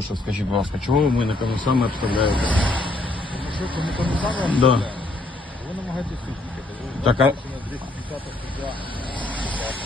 Що скажіть, будь ласка, чого ми мене саме обставляєте? Тому що кому комісар вам Да. ви намагаєтесь висвітлити. Ви Так, а- знаєте, що на 210 стаття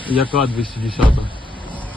Яка 210?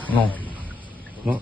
Ну. ну.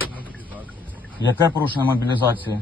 Яке порушення мобілізації?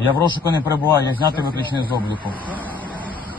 Я в розшуку не перебуваю, я знятий виключний з обліку.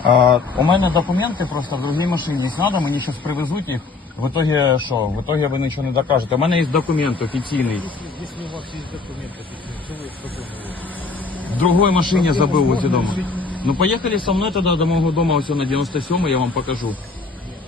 А, у мене документи просто в другій машині. Якщо треба, мені зараз привезуть їх. В итоге що? В итоге ви нічого не докажете. У мене є документ офіційний. Якщо у вас є документи, то ви В другой машине Как забыл возле невозможно дома. Ну поехали со мной тогда до моего дома, все на 97 я вам покажу. Ні,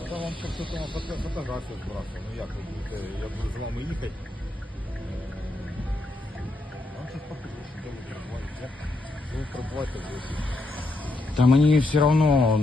тоді вам просто там фото- фотографію збрасував. Ну як ви будете, я буду з вами їхати. Е, Вам щось покажу, що де ви перебуваєте. Як ви перебуваєте в. Та мені все одно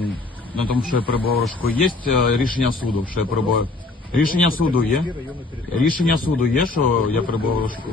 на тому, що я перебував розшуку. Є е, рішення суду, що я перебуваю. Рішення суду є? Території. Рішення суду є, що я перебував розшуку?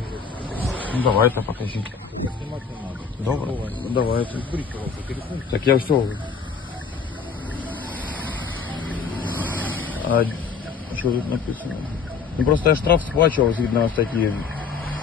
Ну давайте покажіть. Добре. Давайте. Пожалуйста, телефон. Так я все. А що тут написано? Ну просто я штраф сплачував згідно статті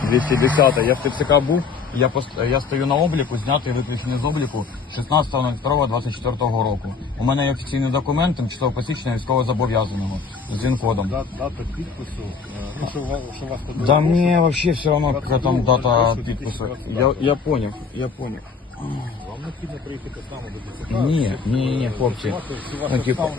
210. Я в ТЦК був, я пост... я стою на обліку, знятий виключений з обліку 16.02.24 року. У мене є офіційний документ, тимчасово посвідчення військово зобов'язаного з він-кодом. Дата підпису, е, ну що, що вас тут Да прошу, вообще все равно, какая там дата підпису. Я, я понял, я понял. Вам необхідно приїхати саме до ДЦК. Ні, ні, ні, хлопці. Ну, типу-.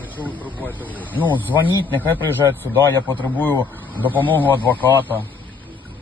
Ну, дзвоніть, нехай приїжджають сюди, я потребую допомогу адвоката.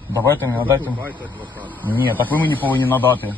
Давайте мені надайте. Викликайте адвоката. Ні, так ви мені повинні надати.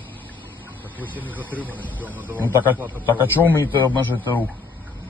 Так ви ще не затримані, що вам надавав. Ну так а, адвоката так а право. чого ви мені то обмежуєте рух?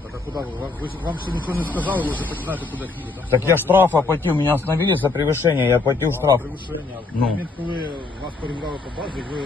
Так а куди ви? Вам, ви ж- вам ще нічого не сказали, ви вже так знаєте, куди їдете. Так я штраф оплатив, меня остановили за превышение, я оплатил штраф. Превышення. В Ну. момент, коли вас перевіряли по базі, ви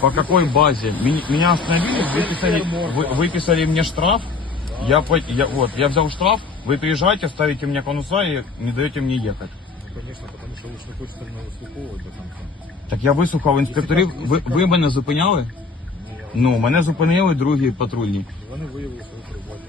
По какой базе? Меня, меня остановили, выписали, вы, выписали мне штраф. Я, пла- я, вот, я взял штраф, вы приезжаете, ставите мне конуса и не даете мне ехать. Конечно, тому що ви ж не хочете мене вислуховувати до кінця. Так я вислухав інспекторів. Ви, ви мене зупиняли? Ну, мене зупинили другі патрульні. Вони виявили, ви перебуваєте.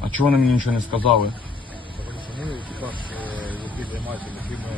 А чого вони мені нічого не сказали? Тому що ми екіпаж, е, який займається такими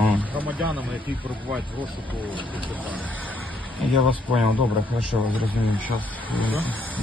А, громадянами, які перебувають в розшуку ТЦК. я вас понял, добре, хорошо, я вас зрозумів. Щас.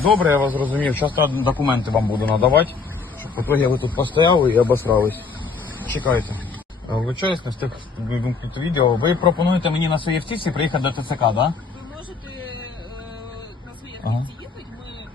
Добре, я вас зрозумів. Зараз документи вам буду надавати, щоб в итоге ви тут постояли і обосрались. Чекайте. Е, Вибачаюсь, не встиг вимкнути відео. Ви пропонуєте мені на своїй автівці приїхати до ТЦК, так? Да? Ви можете е, на своїй Ага. автівці їхати, ми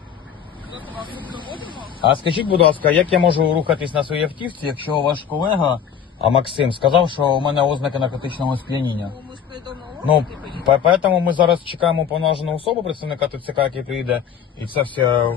просто вас проводимо. А скажіть, будь ласка, як я можу рухатись на своїй автівці, якщо ваш колега, а Максим, сказав, що у мене ознаки наркотичного сп'яніння? Ну, ми ж прийдемо Ну, і поэтому ми зараз чекаємо повноважену особу представника ТЦК, який прийде, і це все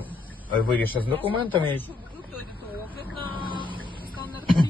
е, вирішить з документами. На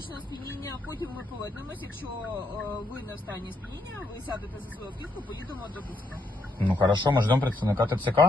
стан сп'яніння, потім ми повернемось. Якщо е, ви не в стані сп'яніння, ви сядете за свою автівку, поїдемо до Буска. Ну хорошо, ми ждемо представника ТЦК,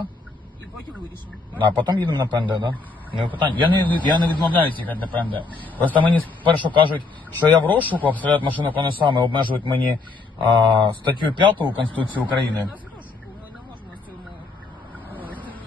І потім вирішимо. а потім їдемо на ПНД, да? Не питань. Я не я не відмовляюся їхати на ПНД. Просто мені спершу кажуть, що я в розшуку, обстріляють машину конусами, обмежують мені а, статтю 5 Конституції У України. нас розшуку, ми не можемо з цьому.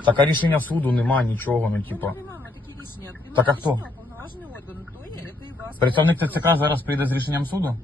е, Так а рішення суду нема нічого, ну Ми типа. не приймаємо такі рішення. Так, а хто? рішення Уповноважений орган, той, який вас... Представник ТЦК зараз прийде з рішенням суду?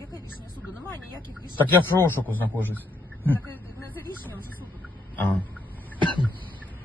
Яке рішення суду? Немає ніяких рішень. Так я в розшуку знаходжусь. Так, е, не за рішенням, за суду. А.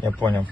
Я понял.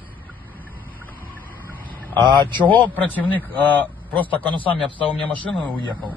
А чого працівник а, просто конусами обставив мені машину і уїхав?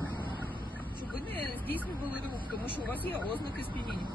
Щоб ви не здійснювали рух, тому що у вас є ознаки сп'яніння.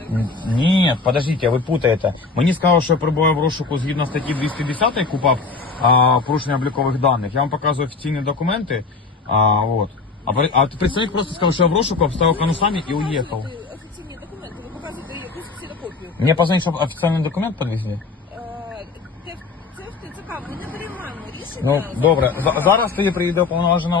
Ні, подождите, ви путаєте. Мені сказали, що я перебуваю в розшуку згідно статті 210 купав а, порушення облікових даних. Я вам показую офіційні документи. А, от. А, при- а представник просто сказав, що я в розшуку обставив конусами і уїхав. Показуєте офіційні документи, ви показуєте якусь ксерокопію. Мені позвонить, щоб офіційний документ підвезли? Е, Це це в ТЦК, ми не приймаємо рішення. Ну, добре. За- Зараз тоді приїде уповноважена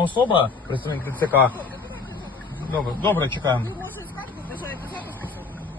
особа, представник ТЦК. Добре, добре, чекаємо. Ви скаргу бажаєте?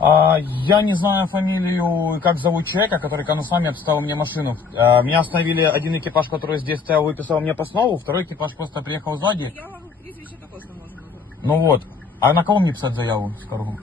А, я не знаю фамилию, как зовут человека, который конусами обставил мне машину. А, меня остановили один экипаж, который здесь стоял, выписал мне постанову, второй экипаж просто приехал сзади. Я вам прізвище також не можу назвати. Ну вот. А на кого мне писать заяву, скоргу?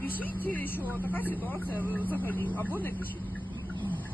Пишіть, що така ситуація взагалі, або не пишіть.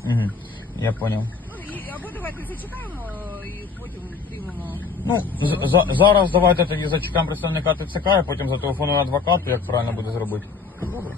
Угу. Я понял. Ну, і- або давайте зачекаємо і потім приймемо. Ну, з- за- зараз давайте тоді зачекаємо представника ТЦК, а потім зателефоную адвокату, як правильно буде зробити. Добре.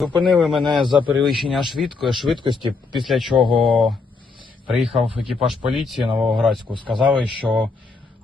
Зупинили мене за перевищення швидко- швидкості, після чого приїхав екіпаж поліції Новоградську. Сказали, що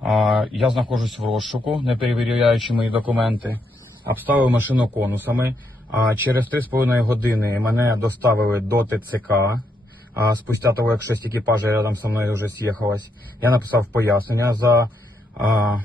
а, я знаходжусь в розшуку, не перевіряючи мої документи. Обставив машину конусами. А через 3,5 години мене доставили до ТЦК. А спустя того, як шесть екіпажів рядом со мною вже з'їхалось, я написав пояснення за а,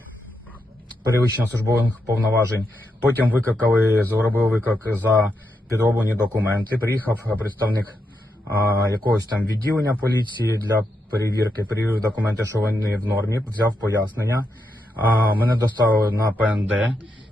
перевищення службових повноважень. Потім викликали, зробили виклик за підроблені документи. Приїхав представник а, якогось там відділення поліції для перевірки, перевірив документи, що вони в нормі, взяв пояснення. А, мене доставили на ПНД.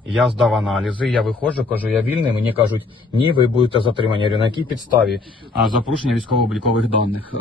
Я здав аналізи, я виходжу, кажу, я вільний. Мені кажуть, ні, ви будете затримані. Я говорю, на якій підставі? А за порушення військово-облікових даних. Е,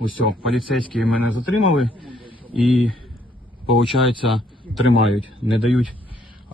ось о, поліцейські мене затримали і, виходить, тримають, не дають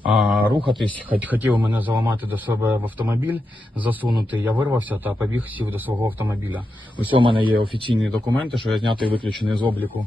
а, рухатись. Хот- Хотіли мене заламати до себе в автомобіль, засунути. Я вирвався та побіг сів до свого автомобіля. Ось у мене є офіційні документи, що я знятий виключений з обліку.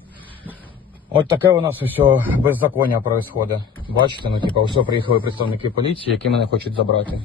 От таке у нас усе беззаконня відбувається. Бачите, ну типа, все приїхали представники поліції, які мене хочуть забрати.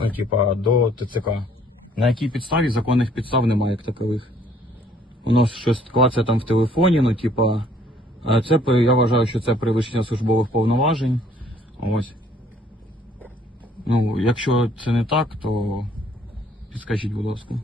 Ну, типа, до ТЦК. На якій підставі законних підстав немає як такових. Воно щось клацає там в телефоні, ну типа. Е, Це я вважаю, що це перевищення службових повноважень. Ось. Ну, якщо це не так, то підскажіть, будь ласка.